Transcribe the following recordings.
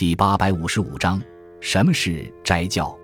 第八百五十五章：什么是斋教？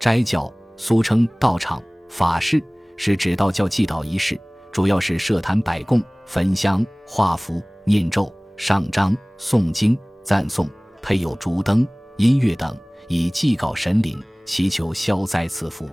斋教俗称道场、法事，是指道教祭祷仪式，主要是设坛摆供、焚香、画符、念咒、上章、诵经、赞颂，配有烛灯、音乐等，以祭告神灵，祈求消灾赐福。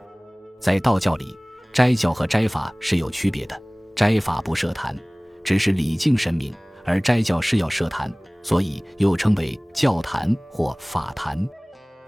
在道教里，斋教和斋法是有区别的。斋法不设坛，只是礼敬神明；而斋教是要设坛，所以又称为教坛或法坛。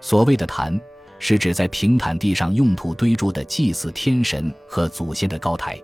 所谓的坛，是指在平坦地上用土堆筑的祭祀天神和祖先的高台。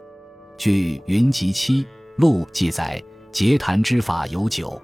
据《云集七录》记载，结坛之法有九：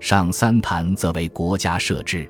上三坛则为国家设置，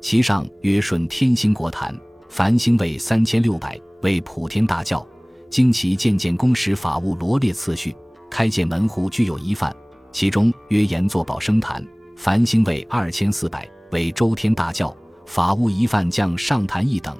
其上曰顺天星国坛，凡星位三千六百，为普天大教。经其渐渐公使法务罗列次序，开建门户具有一范，其中曰言作宝生坛，繁星位二千四百，为周天大教。法务一范降上坛一等，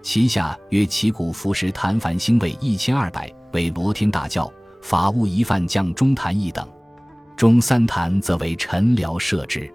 其下曰旗鼓服食坛，凡星位一千二百，为罗天大教。法务一范降中坛一等，中三坛则为陈辽设置，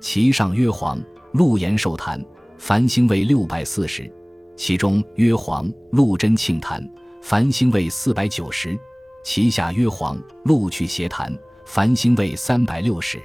其上曰黄陆延寿坛，凡星位六百四十，其中曰黄陆真庆坛。繁星位四百九十，其下曰黄禄去邪坛，繁星位三百六十。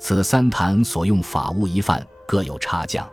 此三坛所用法物一范，各有差降。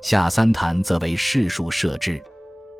下三坛则为世数设置，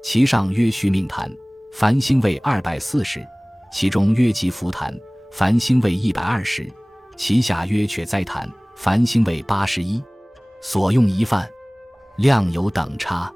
其上曰续命坛，繁星位二百四十，其中曰吉福坛，繁星位一百二十，其下曰却灾坛，繁星位八十一。所用一范，量有等差。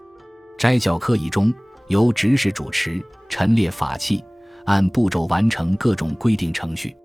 斋教科仪中。由执事主持陈列法器，按步骤完成各种规定程序。